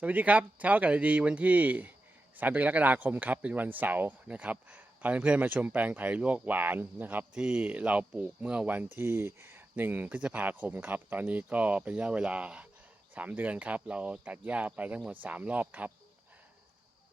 สวัสดีครับ เช้ากันดีวันที่3กรกฎาคมครับเป็นวันเสาร์นะครับพาเพื่อนๆมาชมแปลงไผ่ลวกหวานนะครับ ที่เราปลูกเมื่อวันที่ 1 พฤษภาคมครับ ตอนนี้ก็เป็นระยะเวลา 3 เดือนครับ เราตัดหญ้าไปทั้งหมด 3 รอบครับ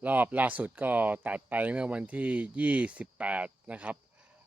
รอบล่าสุดก็ตัดไปเมื่อวันที่ 28 นะครับ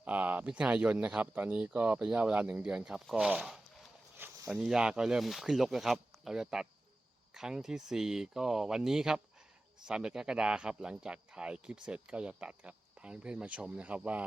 อ่ามิถุนายนนะครับ ตอนนี้ก็เป็นระยะเวลา 1 เดือนครับ ก็ ตอนนี้หญ้าก็เริ่มขึ้นรกแล้วครับ เราจะตัด ครั้งที่ 4 ก็วันนี้ครับสามเอ็ดกรกฎาครับ หลังจากถ่ายคลิปเสร็จก็จะตัดครับพาเพื่อนมาชมนะครับว่า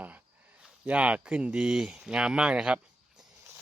หญ้าขึ้นดีงามมากนะครับ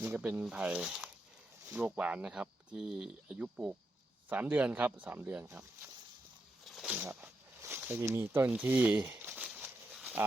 นี่ก็เป็นไผ่ลวกหวานนะครับ ที่อายุปลูก 3 เดือนครับ 3 เดือนครับนี่ครับก็จะมีต้นที่อ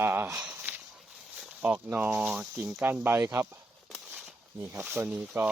ออกนอกิ่งก้านใบครับ นี่ครับต้นนี้ก็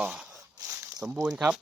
สมบูรณ์ครับ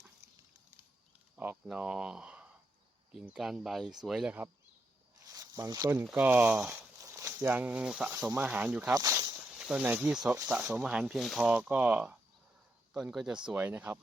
ออกหนอ กิ่งก้านใบสวยเลยครับ บางต้นก็ยังสะสมอาหารอยู่ครับ ต้นไหนที่สสะสมอาหารเพียงพอก็ต้นก็จะสวยนะครับ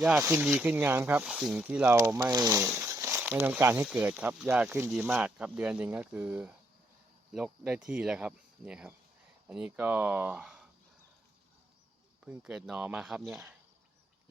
หญ้าขึ้นดีขึ้นงามครับ สิ่งที่เราไม่ไม่ต้องการให้เกิดครับหญ้าขึ้นดีมากครับ เดือนหนึ่งก็คือลกได้ที่แล้วครับเนี่ยครับ อันนี้ก็เพิ่งเกิดหนอมาครับเนี่ย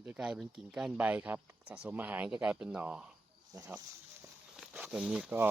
จะกลายเป็นกิ่งก้านใบครับ สะสมอาหารจะกลายเป็นหน่อนะครับตัวนี้ก็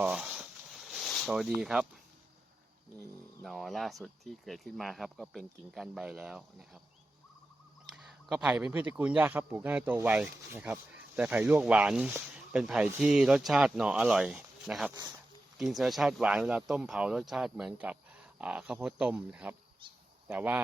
โตดีครับนี่หน่อล่าสุดที่เกิดขึ้นมาครับ ก็เป็นกิ่งก้านใบแล้วนะครับ ก็ไผ่เป็นพืชตระกูลหญ้าครับปลูกง่ายโตไวนะครับ แต่ไผ่ลวกหวานเป็นไผ่ที่รสชาติหน่ออร่อยนะครับ กินรสชาติหวานเวลาต้มเผารสชาติเหมือนกับข้าวโพดต้มนะครับ แต่ว่า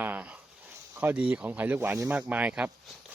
ข้อดีของไผ่ลวกหวานนี่มากมายครับ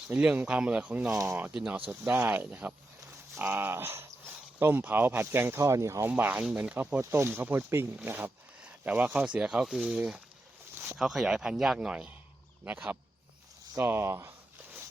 ในเรื่องความอร่อยของหน่อกินหน่อสดได้นะครับต้มเผาผัดแกงทอดนี่หอมหวานเหมือนข้าวโพดต้มข้าวโพดปิ้งนะครับ แต่ว่าข้อเสียเขาคือเขาขยายพันธุ์ยากหน่อยนะครับ ก็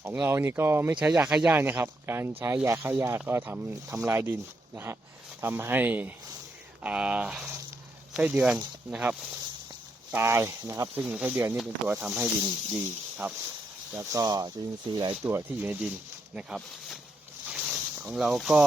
ของเรานี่ก็ไม่ใช้ยาฆ่าหญ้านะครับ การใช้ยาฆ่าหญ้าก็ทำทำลายดินนะฮะทำให้ไส้เดือนนะครับ ตายนะครับ ซึ่งไส้เดือนนี่เป็นตัวทำให้ดินดีครับ แล้วก็จุลินทรีย์หลายตัวที่อยู่ในดินนะครับ ของเราก็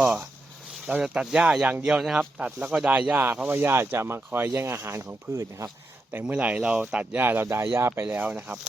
เราจะตัดหญ้าอย่างเดียวนะครับ ตัดแล้วก็ดายหญ้า เพราะว่าหญ้าจะมาคอยแย่งอาหารของพืชนะครับ แต่เมื่อไหร่เราตัดหญ้าเราดายหญ้าไปแล้วนะครับ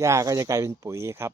หญ้าก็จะกลายเป็นปุ๋ยครับ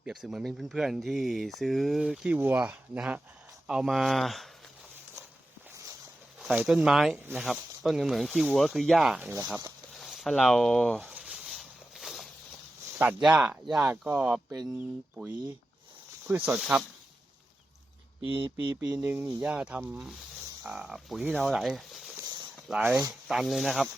เปรียบเสมือนเป็นเพื่อนๆที่ซื้อขี้วัวนะฮะเอามา ใส่ต้นไม้นะครับ ต้นเหมือนขี้วัวคือหญ้านี่แหละครับ ถ้าเรา ตัดหญ้าหญ้าก็เป็นปุ๋ยพืชสดครับ ปีปีปีหนึ่งนี่หญ้าทำปุ๋ยให้เราหลายหลายตันเลยนะครับ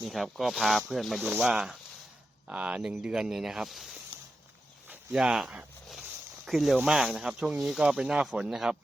นี่ครับก็พาเพื่อนมาดูว่าหนึ่งเดือนเนี่ยนะครับหญ้าขึ้นเร็วมากนะครับ ช่วงนี้ก็เป็นหน้าฝนนะครับ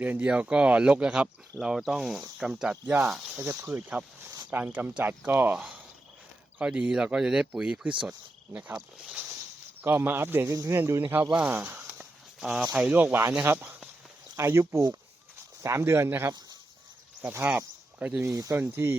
เดือนเดียวก็ลกแล้วครับ เราต้องกำจัดหญ้าไม่ใช่พืชครับ การกำจัดก็ข้อดีเราก็จะได้ปุ๋ยพืชสดนะครับ ก็มาอัปเดตเพื่อนๆดูนะครับว่าไผ่ลวกหวานนะครับ อายุปลูก 3 เดือนนะครับ สภาพก็จะมีต้นที่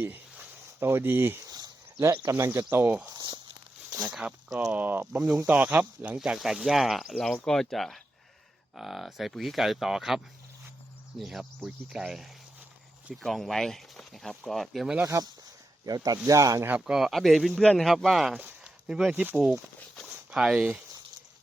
โตดี และกำลังจะโตนะครับ ก็บำรุงต่อครับ หลังจากตัดหญ้าเราก็จะใส่ปุ๋ยขี้ไก่ต่อครับ นี่ครับปุ๋ยขี้ไก่ที่กองไว้นะครับ ก็เตรียมไว้แล้วครับ เดี๋ยวตัดหญ้านะครับ ก็อัปเดตเพื่อนๆนะครับว่าเพื่อนๆที่ปลูกไผ่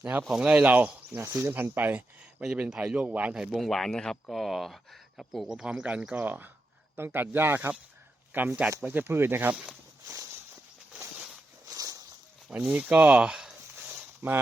นะครับของไร่เรานะซื้อต้นพันธุ์ไปไม่จะเป็นไผ่ลวกหวานไผ่บงหวานนะครับ ก็ถ้าปลูกมาพร้อมกันก็ต้องตัดหญ้าครับกำจัดวัชพืชนะครับ วันนี้ก็มา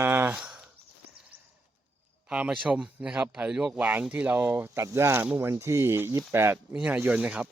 ามาชมนะครับไผ่ลวกหวานที่เราตัดหญ้าเมื่อวันที่ 28 มิถุนายนนะครับ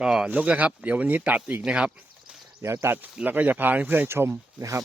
ก็ลุกแล้วครับ เดี๋ยววันนี้ตัดอีกนะครับ เดี๋ยวตัดแล้วก็จะพาเพื่อนชมนะครับ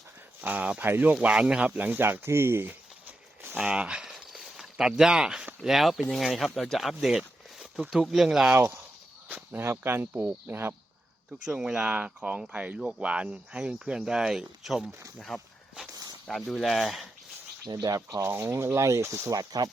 ไผ่ลวกหวานนะครับ หลังจากที่ตัดหญ้าแล้วเป็นยังไงครับ เราจะอัปเดตทุกๆเรื่องราวนะครับ การปลูกนะครับ ทุกช่วงเวลาของไผ่ลวกหวานให้เพื่อนๆได้ชมนะครับ การดูแล ในแบบของไร่สุขสวัสดิ์ครับ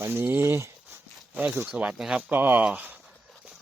วันนี้ไร่สุขสวัสดิ์นะครับก็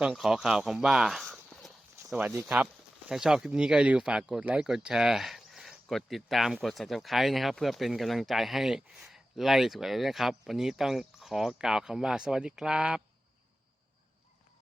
ต้องขอข่าวคำว่าสวัสดีครับ ถ้าชอบคลิปนี้ก็อย่าลืมฝากกดไลค์กดแชร์ กดติดตามกด subscribe นะครับ เพื่อเป็นกำลังใจให้ไล่สวยนะครับ วันนี้ต้องขอกล่าวคำว่าสวัสดีครับ